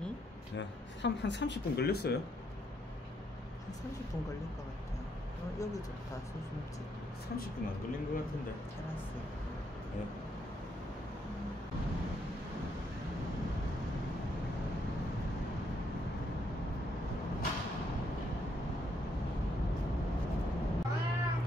네. 한, 한 30분 걸렸어요. 한 30분 걸릴 것 같아. 어, 여기 좋다. 수술집 30분 안 걸린 것 같은데. 테라스. 네.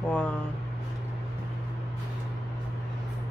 와.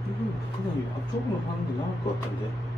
이건 그냥 앞쪽으로 하는 게 나을 것 같은데.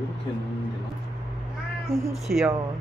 이렇게 놓는 게 나. 귀여워.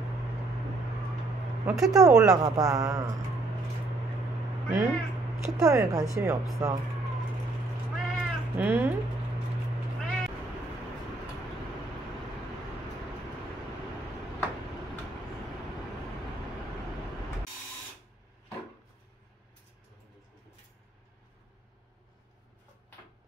어, 캣타워 올라가 봐. 응? 캣타워에 관심이 없어. 응?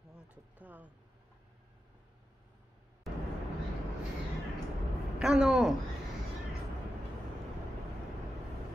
와, 좋다. 까노.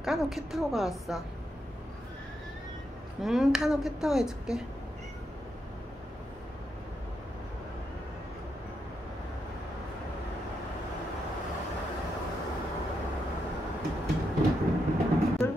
까노 캣타워가 왔어. 응, 까노 캣타워 해줄게.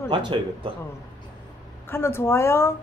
받쳐야겠다. 어. 카노 좋아요?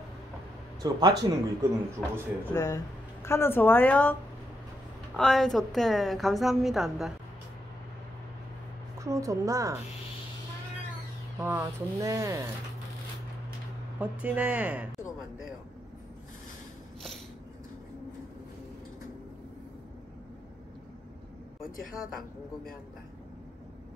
저거 받치는 거 있거든요. 줘 보세요. 저거. 네. 카노 좋아요? 아이 좋대. 감사합니다 한다. 그리 좋나? 와 좋네. 멋지네. 찍으면 안 돼요. 뭔지 하나도 안 궁금해한다.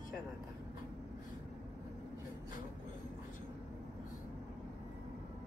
희한하다.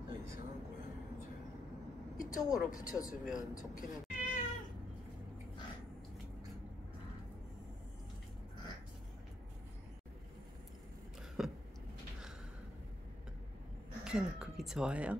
이상한 이상한 고양이 이쪽으로 붙여주면 좋긴 해. 캔 크기 좋아해요?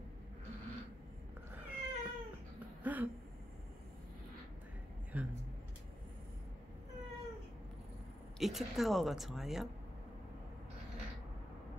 이 캣타워가 좋아요?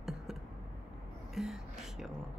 귀여워.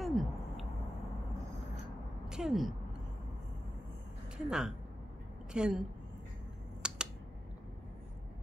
캔. 캔. 캔아. 캔.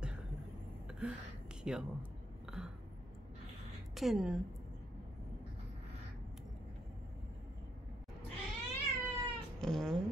귀여워. 캔. 응.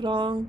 그럼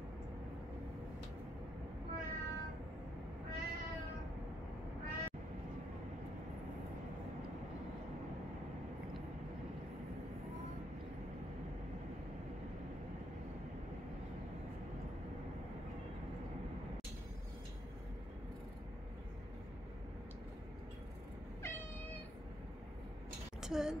아튼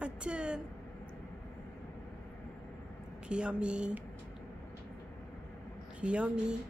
아튼 귀염이. 귀염이.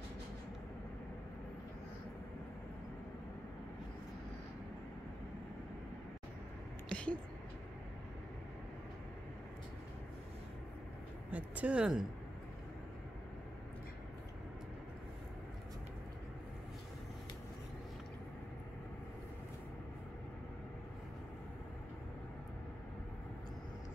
아튼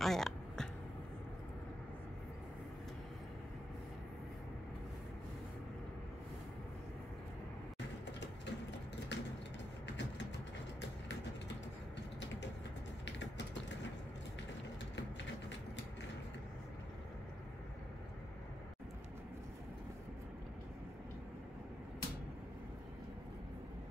아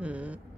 야 음.